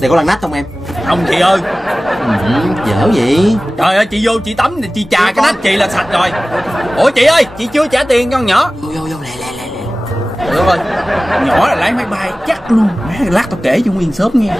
Này có lăn nách không em? Không chị ơi. Ừ, Dở vậy. Trời ơi chị vô chị tắm thì chị chà cái nách chị là sạch rồi. Ủa chị ơi chị chưa trả tiền con nhỏ. Vô vô vô lẹ lẹ lẹ lẹ. Trời ơi Nhỏ là lái máy bay chắc luôn. Má, Lát tao kể cho Nguyên sớm nghe.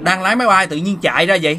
Đang lái máy bay tự nhiên chạy ra vậy.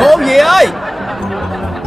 Cô gì ơi?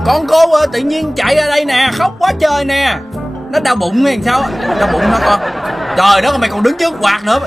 Con cô ơi, tự nhiên chạy ra đây nè. Khóc quá trời nè. Nó đau bụng hay sao? Đau bụng hả con Trời đất ơi mày còn đứng trước quạt nữa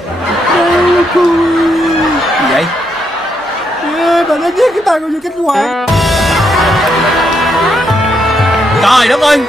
Gì vậy? Bà nó nhét cái tay con vô cánh quạt Trời đất ơi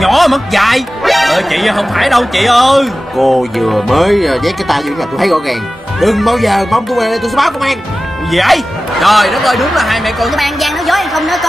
Nhỏ mất dài. Ờ chị không phải đâu chị ơi. Cô vừa mới ờ, nhét cái tay vô là tôi thấy rõ ràng. Đừng bao giờ mong tôi về đây tôi sẽ báo công an. Gì vậy? Trời đất ơi đúng là hai mẹ con. Cái bạn Giang nói dối ăn không nói có